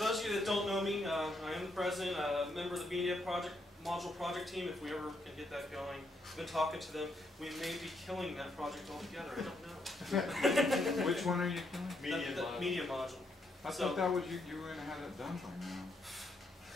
those of you that don't know me, uh, I am the president, a member of the media project, module project team, if we ever can get that going. I've Been talking to them, we may be killing that project altogether, I don't know. Which one are you doing? The- Media the module. Media module. I So- thought that was, you, you were gonna have it done by now.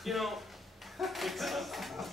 You know, it's, uh,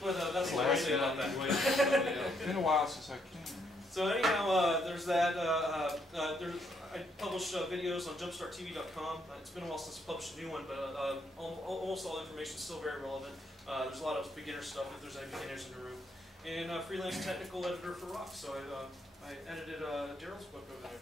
but uh, that's what I say about that. It's been a while since I came. So anyhow, uh, there's that. Uh, uh, uh, there's, I publish uh, videos on JumpstartTV.com. Uh, it's been a while since I published a new one, but uh, uh, al- al- almost all the information is still very relevant. Uh, there's a lot of beginner stuff if there's any beginners in the room. And uh, freelance technical editor for Wrox. So I, uh, I edited uh, Daryl's book over there.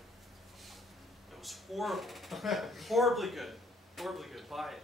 It was horrible, horribly good, horribly good. Buy it.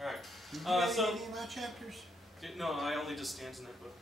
All right. Did you Uh, so- any of my chapters? It- no, I only just stands in that book.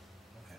Okay.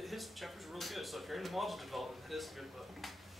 It- His chapters are really good, so if you're into module development, that is a good book.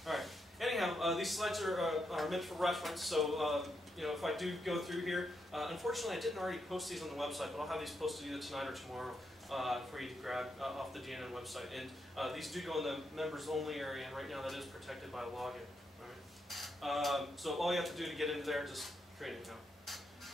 All right. Anyhow, uh, these slides are, uh, are meant for reference, so uh, you know if I do go through here, uh, unfortunately I didn't already post these on the website, but I'll have these posted either tonight or tomorrow uh, for you to grab uh, off the DNN website. And these do go in the members only area, and right now that is protected by login. All right. Um, so all you have to do to get into there is just create an account.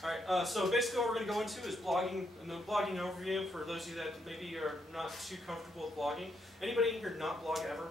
All right, uh, so basically what we're going to go into is blogging, and the blogging overview for those of you that maybe are not too comfortable with blogging. Anybody in here not blog ever?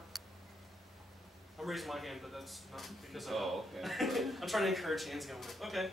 I'm raising my hand, but that's not because I Oh, okay. I'm trying to encourage hands going. Okay.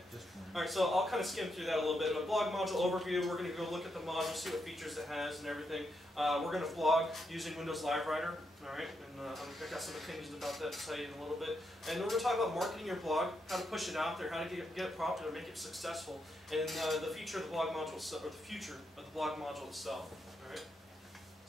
All right, so I'll kind of skim through that a little bit. A blog module overview, we're going to go look at the module, see what features it has and everything. Uh, we're going to blog using Windows Live Writer, all right, and uh, I've got some opinions about that to tell you in a little bit. And then we're going to talk about marketing your blog, how to push it out there, how to get, get it popular, make it successful, and uh, the feature of the blog module, itself- or the future of the blog module itself, all right.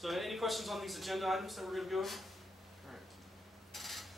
So any questions on these agenda items that we're going to go over?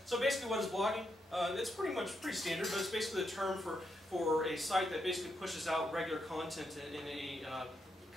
So basically, what is blogging? Uh, it's pretty much pretty standard, but it's basically a term for for a site that basically pushes out regular content in, in a uh,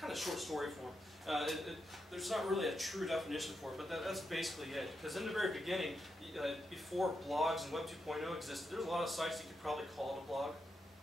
kind of short story form. Uh, it, it, there's not really a true definition for it, but that, that's basically it. Because in the very beginning, uh, before blogs and Web 2.0 existed, there was a lot of sites you could probably call it a blog,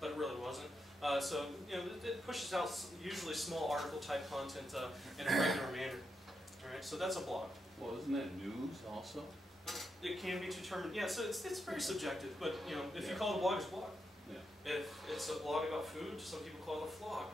but it really wasn't. Uh, so you know, it, it pushes out usually small article type content uh, in a regular manner. All right, so that's a blog. Well, isn't that news also? It can be determined, yeah, so it's, it's very subjective, but, you know, if you call it a blog, it's a blog. Yeah. If it's a blog about food, some people call it a vlog.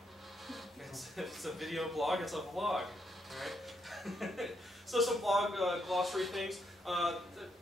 It's, if it's a video blog, it's a vlog, alright? So some blog uh, glossary things. Uh,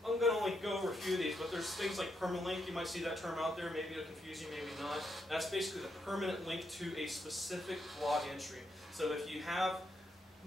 I'm gonna only go over a few of these, but there's things like permalink, you might see that term out there, maybe it'll confuse you, maybe not. That's basically the permanent link to a specific blog entry. So if you have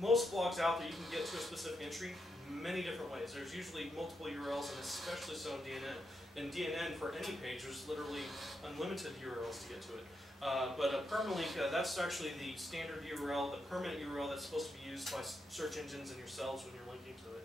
most blogs out there, you can get to a specific entry many different ways. There's usually multiple URLs, and especially so in DNN. In DNN, for any page, there's literally unlimited URLs to get to it. Uh, but a permalink, uh, that's actually the standard URL, the permanent URL that's supposed to be used by search engines and yourselves when you're linking to it.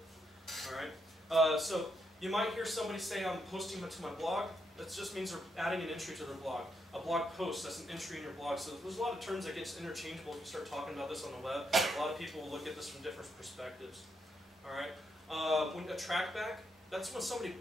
All right. Uh, so you might hear somebody say, "I'm posting to my blog." That just means they're adding an entry to their blog. A blog post, that's an entry in your blog. So there's a lot of terms that gets interchangeable if you start talking about this on the web. A lot of people will look at this from different perspectives. All right. Uh, when a trackback, that's when somebody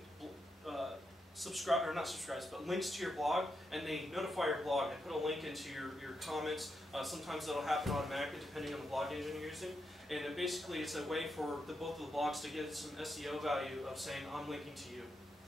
uh, subscribe or not subscribes, but links to your blog, and they notify your blog. They put a link into your, your comments. Uh, sometimes that'll happen automatically depending on the blog engine you're using. And it basically, it's a way for the, both of the blogs to get some SEO value of saying, I'm linking to you.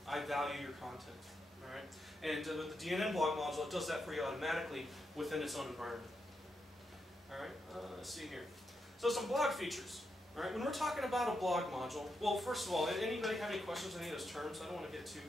I value your content. All right. And uh, with the DNN blog module, it does that for you automatically within its own environment. All right. Uh, let's see here. So some blog features. All right. When we're talking about a blog module, well, first of all, anybody have any questions on any of those terms? I don't want to get too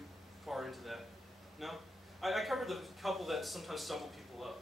far into that. No? I, I covered the couple that sometimes stumble people up.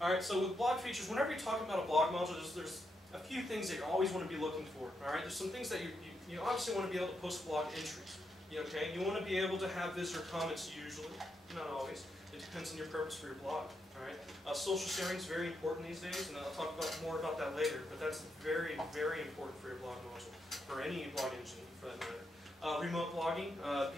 All right, so with blog features, whenever you're talking about a blog module, there's, there's a few things that you always want to be looking for. All right, there's some things that you, you, you obviously want to be able to post blog entries. You, okay, you want to be able to have visitor comments usually, not always. It depends on your purpose for your blog. Right, uh, social sharing is very important these days, and I'll talk about more about that later. But that's very, very important for your blog module, for any blog engine for that matter. Uh, remote blogging, uh,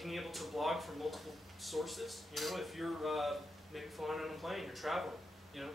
being able to blog from multiple sources. You know, if you're uh, maybe flying on a plane, you're traveling, you know,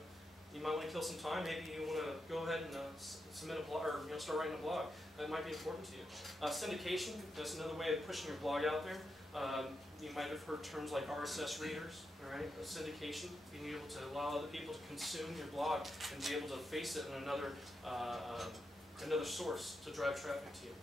you might want to kill some time. Maybe you want to go ahead and uh, submit a blog, or you know, start writing a blog. That might be important to you. Uh, syndication, that's another way of pushing your blog out there. Um, you might have heard terms like RSS readers, all right, a syndication, being able to allow other people to consume your blog and be able to face it in another uh, uh, another source to drive traffic to you.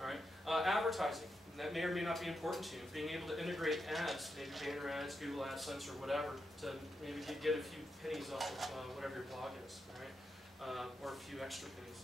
All right, uh, advertising that may or may not be important to you. Being able to integrate ads, maybe banner ads, Google AdSense, or whatever, to maybe get a few pennies off of uh, whatever your blog is, all right, uh, or a few extra pennies.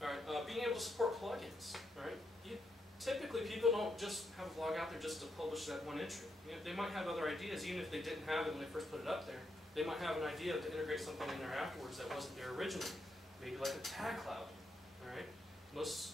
All right, uh, being able to support plugins, all right. You, typically people don't just have a blog out there just to publish that one entry. You know, they might have other ideas, even if they didn't have it when they first put it up there. They might have an idea to integrate something in there afterwards that wasn't there originally. Maybe like a tag cloud. All right, most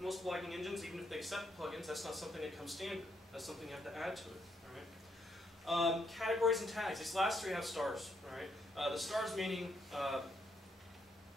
most blogging engines, even if they accept plugins, that's not something that comes standard. That's something you have to add to it. All right. Um, categories and tags. These last three have stars. All right. Uh, the stars meaning uh,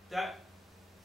that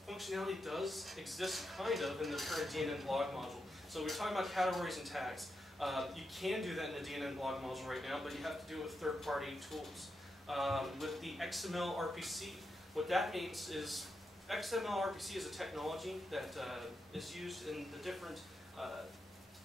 functionality does exist kind of in the current DNN blog module. So we're talking about categories and tags. Uh, you can do that in the DNN blog module right now, but you have to do it with third-party tools. Um, with the XML RPC, what that means is XML RPC is a technology that uh, is used in the different uh,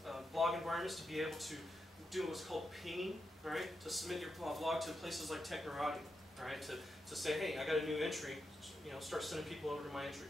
uh, blog environments to be able to do what's called pinging, right? To submit your blog to places like Technorati, right? To, to say, hey, I got a new entry, you know, start sending people over to my entry.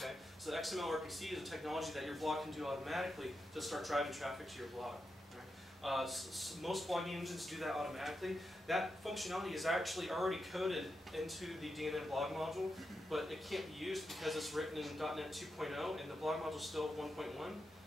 Okay? So XML RPC is a technology that your blog can do automatically to start driving traffic to your blog. Right? Uh, s- s- most blogging engines do that automatically. That functionality is actually already coded into the DNN blog module, but it can't be used because it's written in .NET 2.0 and the blog module is still 1.1.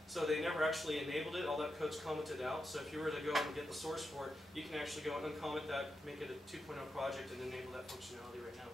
So they never actually enabled it, all that code's commented out. So if you were to go and get the source for it, you can actually go and uncomment that, make it a 2.0 project and enable that functionality right now.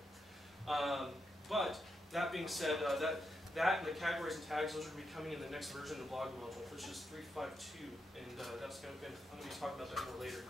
Um, but that being said, uh, that, that and the categories and tags, those are going to be coming in the next version of the blog module, which is 352, and uh, that's going to, be, I'm going to be talking about that more later.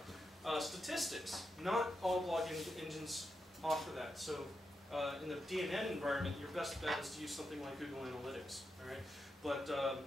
Uh, statistics, not all blog en- engines offer that. So uh, in the DNN environment, your best bet is to use something like Google Analytics, all right? But um,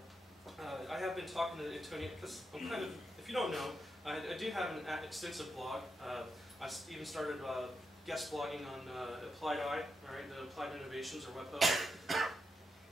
uh, I have been talking to Antonio, because I'm kind of, if you don't know, I, I do have an extensive blog. Uh, I even started uh, guest blogging on uh, Applied Eye, all right, the Applied Innovations or WebHub.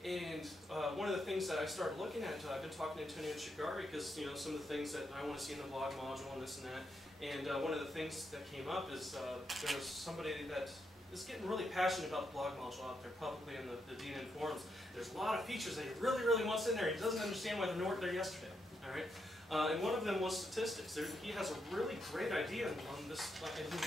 And uh, one of the things that I started looking at, uh, I've been talking to Antonio Chagoury because you know some of the things that I want to see in the blog module and this and that. And uh, one of the things that came up is uh, there was somebody that is getting really passionate about the blog module out there publicly in the, the DNN forums. There's a lot of features that he really, really wants in there. He doesn't understand why they weren't there yesterday. All right. Uh, and one of them was statistics. There, he has a really great idea on this, like, and he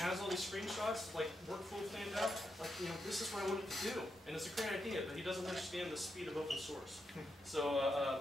has all these screenshots, like workflow planned out. Like, you know, this is what I wanted to do, and it's a great idea, but he doesn't understand the speed of open source. So uh, uh,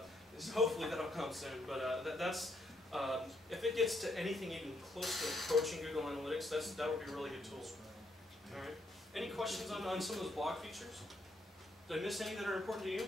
hopefully that'll come soon. But uh, that, that's um, if it gets to anything even close to approaching Google Analytics, that's that would be a really good tool. All right. Any questions on, on some of those blog features? Did I miss any that are important to you?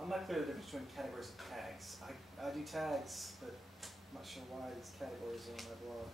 I'm not clear the difference between categories and tags. I, I do tags, but I'm not sure why it's categories are on my blog.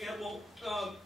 Yeah, well, um,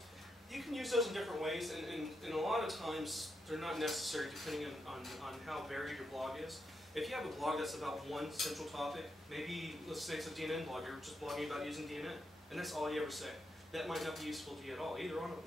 you can use those in different ways, and, and, and a lot of times they're not necessary depending on, on, on how varied your blog is. If you have a blog that's about one central topic, maybe let's say it's a DNN blog, you're just blogging about using DNN, and that's all you ever say. That might not be useful to you at all, either one of them.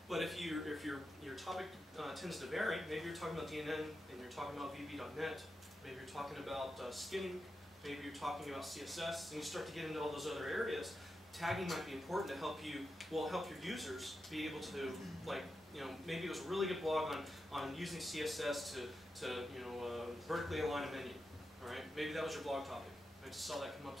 But if you if your your topic uh, tends to vary, maybe you're talking about DNN and you're talking about VB.net, maybe you're talking about uh, skinning, maybe you're talking about CSS, and you start to get into all those other areas. Tagging might be important to help you, well, help your users be able to, like, you know, maybe it was a really good blog on, on using CSS to, to you know, uh, vertically align a menu, all right? Maybe that was your blog topic. I just saw that come up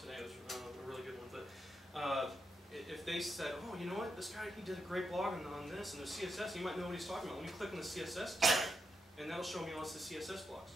today, it was uh, a really good one. But uh, if they said, oh, you know what, this guy, he did a great blog on, on this, and the CSS, you might know what he's talking about. Let me click on the CSS tag, and that'll show me all the CSS blogs.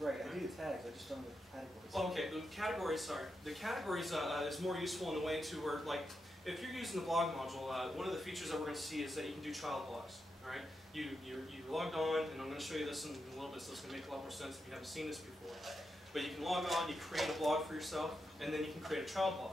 Right, I do the tags, I just don't do the categories. Okay, the categories, sorry. The categories uh, uh, is more useful in a way to where, like, if you're using the blog module, uh, one of the features that we're going to see is that you can do child blogs. All right, you you you logged on, and I'm going to show you this in a little bit, so it's going to make a lot more sense if you haven't seen this before. But you can log on, you create a blog for yourself, and then you can create a child blog.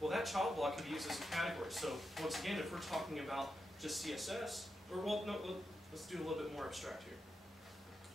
Well, that child blog can be used as a category. So once again, if we're talking about just CSS, or well, no, let's do a little bit more abstract here.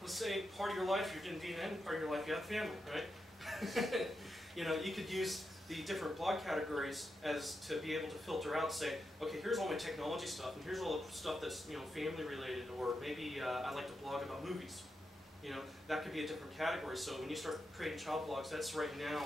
Let's say part of your life you're in DNN, part of your life you have family, right? you know, you could use the different blog categories as to be able to filter out, say, okay, here's all my technology stuff, and here's all the stuff that's you know family related, or maybe uh, I like to blog about movies. You know, that could be a different category. So when you start creating child blogs, that's right now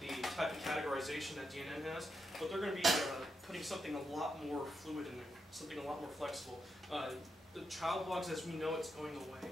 the type of categorization that DNN has. But they're going to be uh, putting something a lot more fluid in there, something a lot more flexible. Uh, the child blogs, as we know, it's going away.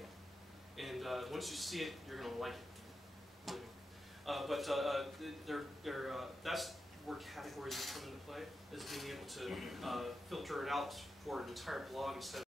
And uh, once you see it, you're going to like it. Uh, but uh, uh, they're, they're, uh, that's where categories come into play, is being able to uh, filter it out for an entire blog instead of